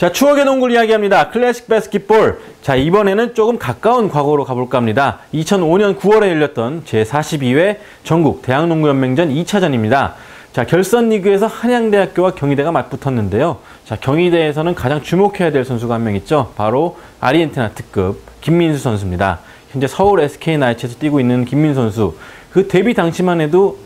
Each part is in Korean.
자, 추억의 농구를 이야기합니다. 클래식 바스켓볼. 자, 이번에는 조금 가까운 과거로 가볼까 합니다. 2005년 9월에 열렸던 제42회 전국 대학농구연맹전 2차전입니다. 자, 결선 리그에서 한양대학교와 경희대가 맞붙었는데요. 자, 경희대에서는 가장 주목해야 될 선수가 한 명 있죠. 바로 아르헨티나 특급 김민수 선수입니다. 현재 서울 SK 나이츠에서 뛰고 있는 김민수 선수. 그 데뷔 당시만 해도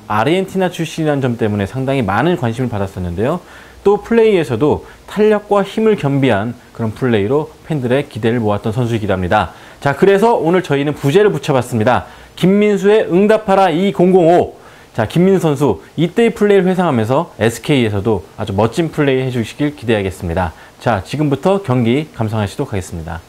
아르헨티나 출신이라는 점 때문에 상당히 많은 관심을 받았었는데요. 또 플레이에서도 탄력과 힘을 겸비한 그런 플레이로 팬들의 기대를 모았던 선수이기도 합니다. 자, 그래서 오늘 저희는 부제를 붙여봤습니다. 김민수의 응답하라 2005. 자, 김민수 선수 이때의 플레이를 회상하면서 SK에서도 아주 멋진 플레이 해주시길 기대하겠습니다. 자, 지금부터 경기 감상하시도록 하겠습니다.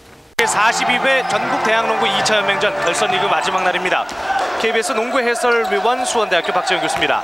42회 전국 대학농구 2차 연맹전 결선 리그 마지막 날입니다. KBS 농구 해설위원 수원대학교 박재영 교수입니다.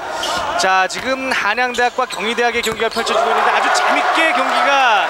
자 지금 한양대학과 경희대학의 경기가 펼쳐지고 있는데 아주 재밌게 경기가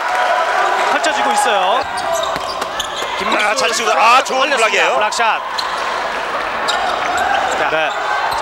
펼쳐지고 있어요. 김민수 아, 잘 치고 아, 좋은. 블락이에요. 블락샷. 자, 네.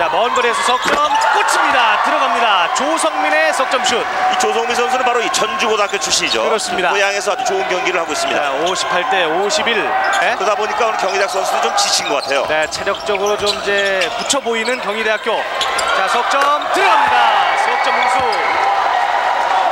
자, 먼 거리에서 석점 꽂힙니다. 들어갑니다. 조성민의 석점슛. 이 조성민 선수는 바로 이 전주고등학교 출신이죠. 그렇습니다. 고향에서 아주 좋은 경기를 하고 있습니다. 자, 58대 51. 네. 그러다 보니까 오늘 경희대학 선수도 좀 지친 것 같아요. 네, 체력적으로 좀 이제 붙여 보이는 경희대학교. 자, 석점 들어갑니다. 석점 홍수.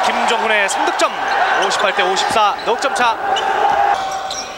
김정훈의 3득점. 58대 54. 넉점 차.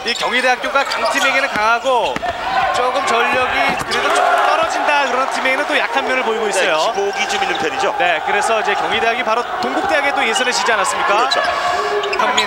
이 경희대학교가 강팀에게는 강하고 조금 조금 팀에게는 또 약한 면을 보이고 네, 있어요. 기복이 좀 있는 편이죠. 네, 그래서 이제 경희대학이 바로 동국대학에도 예선에 지지 않았습니까? 그렇죠. 현민,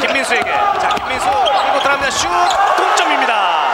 김민수에게. 자, 김민수 그리고 들어갑니다. 슛 동점입니다.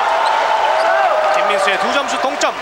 김민수의 두 점슛 동점.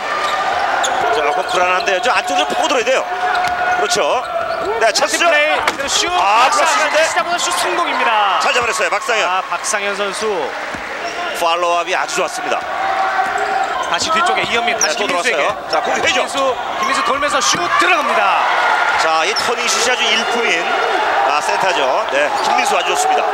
조금 불안한데요. 저 안쪽으로 파고 들어야 돼요. 그렇죠. 네, 찬스죠. 플레이 슛. 아, 박상현 블락슛인데? 시작보다 슛 성공입니다. 잘 잡아냈어요. 박상현. 아, 박상현 선수 팔로우업이 아주 좋았습니다. 다시 뒤쪽에 이현민 다시 네, 또 김민수에게. 자, 공격해줘. 김민수 김민수 돌면서 슛 들어갑니다. 자, 이 터닝슛이 아주 일품인 아, 센터죠. 네, 김민수 아주 좋습니다.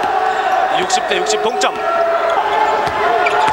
60대 60 동점.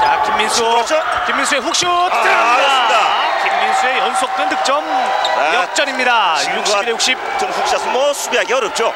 자, 김민수. 그렇죠? 김민수의 훅슛 그렇습니다. 들어갑니다. 김민수의 연속된 득점 네. 역전입니다. 지금과 60대 60. 좀 hook shot은 뭐 수비하기 어렵죠.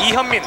이현민.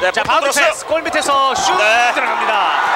네, 자, 또 바운드. 패스 골 밑에서 슛 네. 들어갑니다.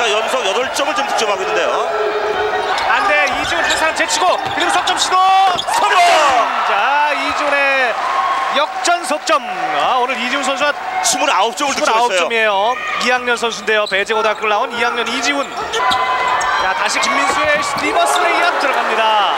선수가 연속 8점을 좀 득점하고 있는데요. 안돼 이지훈 한 사람 제치고 그리고 석점 시도 성공! 자 이지훈의 역전 석점 아, 오늘 이지훈 선수가 29점을 득점했어요. 29점이에요 2학년 선수인데요 배재고등학교 나온 2학년 이지훈 자 다시 김민수의 reverse layup 들어갑니다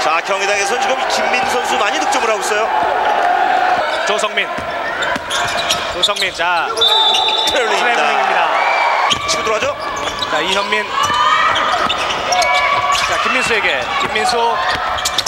자, 경희대에서 지금 김민수 선수 많이 득점을 하고 있어요. 조성민 조성민 자 트래블링입니다. 치고 들어가죠. 자 이현민 자 김민수에게 김민수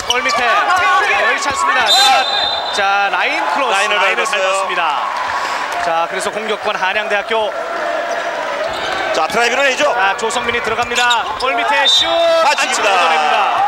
골 밑에 여기 찬스입니다 자, 자 라인 크로스 라인을 밟았어요. 밟았습니다 자 그래서 공격권 한양대학교 자, 드라이브는 해죠. 자 조성민이 들어갑니다 골 밑에 슛 반칙입니다. 얻어냅니다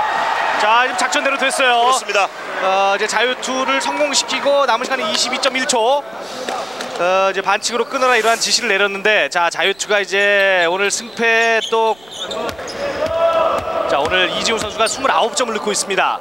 자 지금 작전대로 됐어요 그렇습니다. 어, 이제 자유투를 성공시키고 남은 시간이 22.1초. 어, 이제 반칙으로 끊어라 이러한 지시를 내렸는데 자 자유투가 이제 오늘 승패 또. 자 오늘 이지훈 선수가 29점을 넣고 있습니다.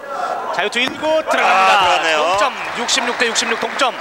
자유투 1구 들어갑니다. 아. 동점 66 대 66 동점.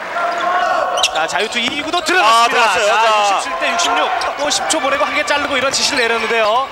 자 자유투 2구도 들어갔습니다. 아, 들어갔어요. 자, 자. 67대 66. 또 10초 보내고 한 개 자르고 이런 지시를 내렸는데요.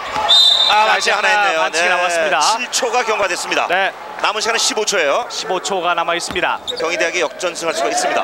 아, 자, 반칙 하나 했네요. 반칙이 남았습니다. 7초가 경과됐습니다. 네, 남은 시간은 15초예요. 15초가 남아 있습니다. 경희대학이 역전승할 수가 있습니다.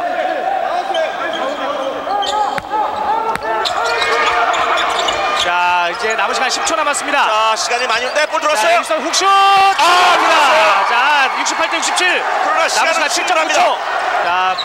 자 이제 남은 시간 10초 남았습니다. 자, 시간이 많이 없는데 볼 자, 들어왔어요. 일선 훅슛! 아, 들어갔어요. 자, 68대 67. 그러나 남은 시간은 시간 7.9초. 자,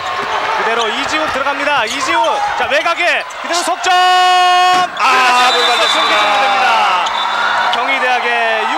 그대로 이지훈 들어갑니다. 이지훈. 자, 외곽에 그대로 석점. 아, 못 걸렸습니다.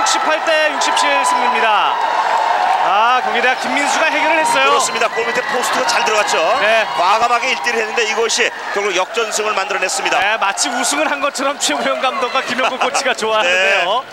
됩니다. 경희대학의 68대 67 승리입니다. 아, 경희대학 김민수가 해결을 했어요. 그렇습니다. 골 밑에 포스트가 잘 들어갔죠. 네. 과감하게 1대1 했는데 이것이 결국 역전승을 만들어냈습니다. 네, 마치 우승을 한 것처럼 최우영 감독과 김영국 코치가 좋아하는데요.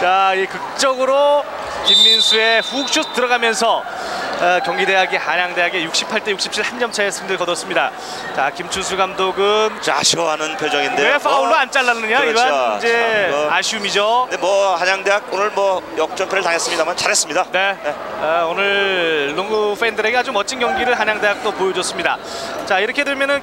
자, 이 극적으로 김민수의 훅슛 들어가면서 어, 경기대학이 한양대학에 68대 67 한 점 차의 승리를 거뒀습니다. 자 김춘수 감독은 자, 아쉬워하는 표정인데요. 왜 파울로 어, 안 잘랐느냐 그렇죠. 이런 이제 참, 뭐. 아쉬움이죠. 근데 뭐 한양대학 오늘 뭐 역전패를 당했습니다만 잘했습니다. 네, 어, 오늘 농구 팬들에게 아주 멋진 경기를 한양대학도 보여줬습니다. 자 이렇게 되면은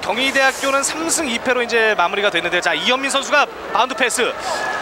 경희대학교는 3승 2패로 이제 마무리가 됐는데 자 이현민 선수가 바운드 패스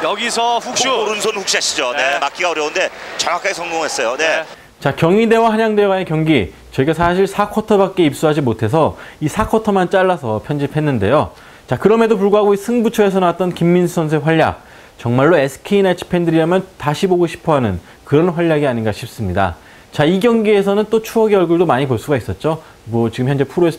여기서 훅슛 오른손 훅샷이죠. 네. 네. 막기가 어려운데 정확하게 성공했어요. 네. 네. 자, 경희대와 한양대와의 경기 저희가 사실 4쿼터밖에 입수하지 못해서 이 4쿼터만 잘라서 편집했는데요. 자, 그럼에도 불구하고 이 승부처에서 나왔던 김민수 선수의 활약 정말로 SK나이츠 팬들이라면 다시 보고 싶어하는 그런 활약이 아닌가 싶습니다. 자, 이 경기에서는 또 추억의 얼굴도 많이 볼 수가 있었죠. 뭐 지금 현재 프로에서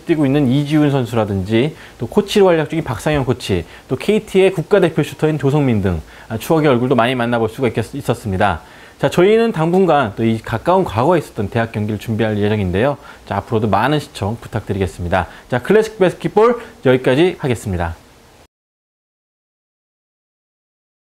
뛰고 있는 이지훈 선수라든지 또 코치로 활약 중인 박상현 코치, 또 KT의 국가대표 슈터인 조성민 등 아, 추억의 얼굴도 많이 만나볼 수가 있었습니다. 자, 저희는 당분간 또 이 가까운 과거에 있었던 대학 경기를 준비할 예정인데요. 자, 앞으로도 많은 시청 부탁드리겠습니다. 자, 클래식 바스켓볼 여기까지 하겠습니다.